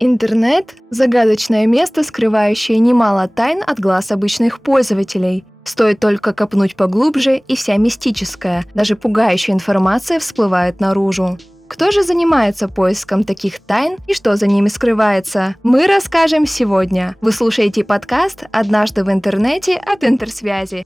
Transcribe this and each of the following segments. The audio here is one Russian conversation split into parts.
Интернет – загадочное место, скрывающее немало тайн от глаз обычных пользователей. Стоит только копнуть поглубже, и вся мистическая, даже пугающая информация всплывает наружу. Кто же занимается поиском таких тайн и что за ними скрывается? Мы расскажем сегодня. Вы слушаете подкаст «Однажды в интернете» от Интерсвязи.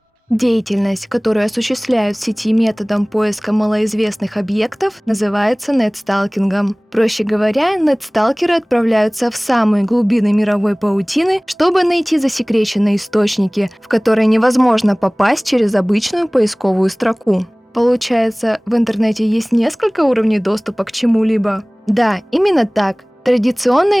Деятельность, которую осуществляют в сети методом поиска малоизвестных объектов, называется нетсталкингом. Проще говоря, нетсталкеры отправляются в самые глубины мировой паутины, чтобы найти засекреченные источники, в которые невозможно попасть через обычную поисковую строку. Получается, в интернете есть несколько уровней доступа к чему-либо? Да, именно так. Традиционно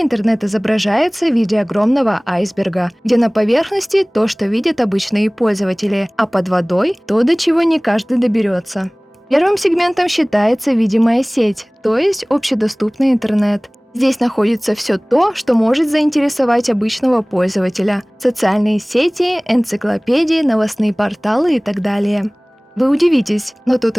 интернет изображается в виде огромного айсберга, где на поверхности то, что видят обычные пользователи, а под водой то, до чего не каждый доберется. Первым сегментом считается видимая сеть, то есть общедоступный интернет. Здесь находится все то, что может заинтересовать обычного пользователя. Социальные сети, энциклопедии, новостные порталы и так далее. Вы удивитесь, но тот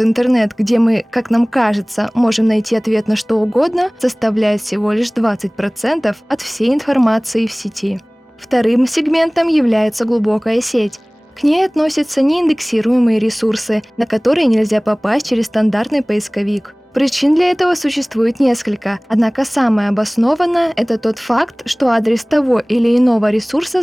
интернет, где мы, как нам кажется, можем найти ответ на что угодно, составляет всего лишь 20% от всей информации в сети. Вторым сегментом является глубокая сеть. К ней относятся неиндексируемые ресурсы, на которые нельзя попасть через стандартный поисковик. Причин для этого существует несколько, однако самое обоснованное – это тот факт, что адрес того или иного ресурса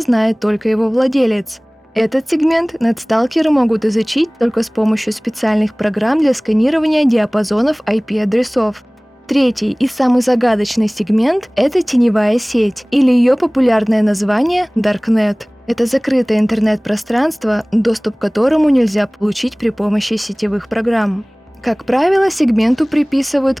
знает только его владелец. Этот сегмент нетсталкеры могут изучить только с помощью специальных программ для сканирования диапазонов IP-адресов. Третий и самый загадочный сегмент – это теневая сеть, или ее популярное название – Darknet. Это закрытое интернет-пространство, доступ к которому нельзя получить при помощи сетевых программ. Как правило, сегменту приписывают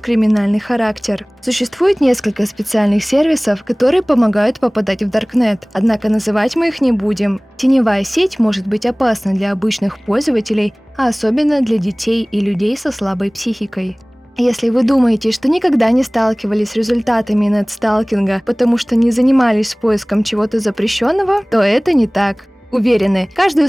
криминальный характер. Существует несколько специальных сервисов, которые помогают попадать в Даркнет, однако называть мы их не будем. Теневая сеть может быть опасна для обычных пользователей, а особенно для детей и людей со слабой психикой. Если вы думаете, что никогда не сталкивались с результатами нетсталкинга, потому что не занимались поиском чего-то запрещенного, то это не так. Уверены, каждый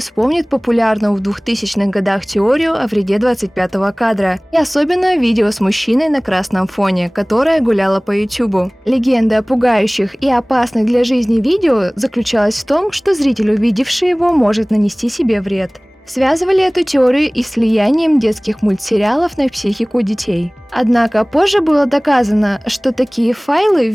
вспомнит популярную в 2000-х годах теорию о вреде 25-го кадра, и особенно видео с мужчиной на красном фоне, которое гуляло по YouTube. Легенда о пугающих и опасных для жизни видео заключалась в том, что зритель, увидевший его, может нанести себе вред. Связывали эту теорию и с влиянием детских мультсериалов на психику детей. Однако позже было доказано, что такие файлы в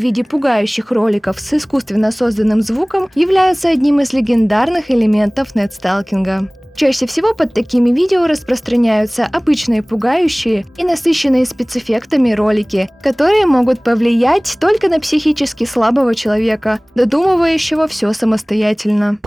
виде пугающих роликов с искусственно созданным звуком являются одним из легендарных элементов нетсталкинга. Чаще всего под такими видео распространяются обычные пугающие и насыщенные спецэффектами ролики, которые могут повлиять только на психически слабого человека, додумывающего все самостоятельно.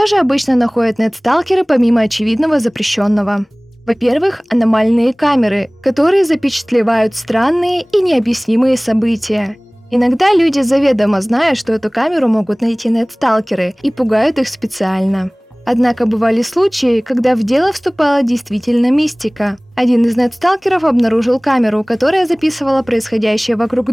Что же обычно находят нетсталкеры помимо очевидного запрещенного? Во-первых, аномальные камеры, которые запечатлевают странные и необъяснимые события. Иногда люди заведомо знают, что эту камеру могут найти нетсталкеры и пугают их специально. Однако бывали случаи, когда в дело вступала действительно мистика. Один из нетсталкеров обнаружил камеру, которая записывала происходящее вокруг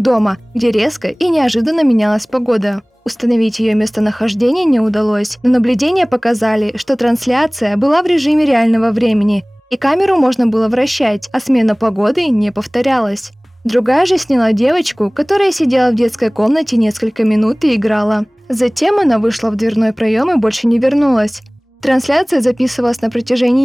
дома, где резко и неожиданно менялась погода. Установить ее местонахождение не удалось, но наблюдения показали, что трансляция была в режиме реального времени, и камеру можно было вращать, а смена погоды не повторялась. Другая же сняла девочку, которая сидела в детской комнате несколько минут и играла. Затем она вышла в дверной проем и больше не вернулась. Трансляция записывалась на протяжении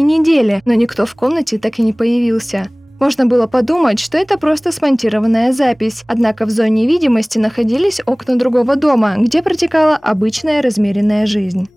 недели, но никто в комнате так и не появился. Можно было подумать, что это просто смонтированная запись, однако в зоне видимости находились окна другого дома, где протекала обычная размеренная жизнь.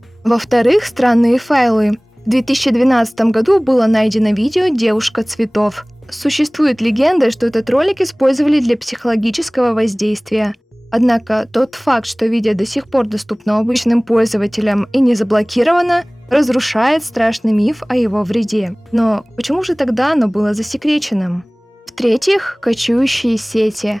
Во-вторых, странные файлы. В 2012 году было найдено видео «Девушка цветов». Существует легенда, что этот ролик использовали для психологического воздействия. Однако тот факт, что видео до сих пор доступно обычным пользователям и не заблокировано, разрушает страшный миф о его вреде. Но почему же тогда оно было засекреченным? В-третьих, кочующие сети.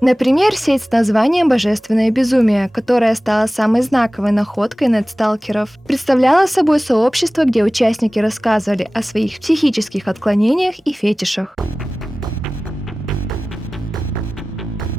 Например, сеть с названием «Божественное безумие», которая стала самой знаковой находкой нетсталкеров, представляла собой сообщество, где участники рассказывали о своих психических отклонениях и фетишах.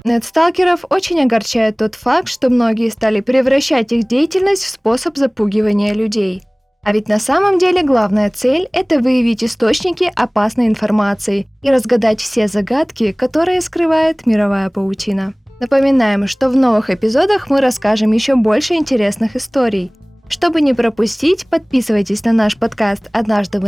Нетсталкеров очень огорчает тот факт, что многие стали превращать их деятельность в способ запугивания людей. А ведь на самом деле главная цель – это выявить источники опасной информации и разгадать все загадки, которые скрывает мировая паутина. Напоминаем, что в новых эпизодах мы расскажем еще больше интересных историй. Чтобы не пропустить, подписывайтесь на наш подкаст «Однажды в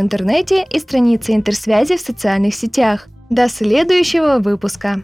интернете» и страницы интерсвязи в социальных сетях. До следующего выпуска!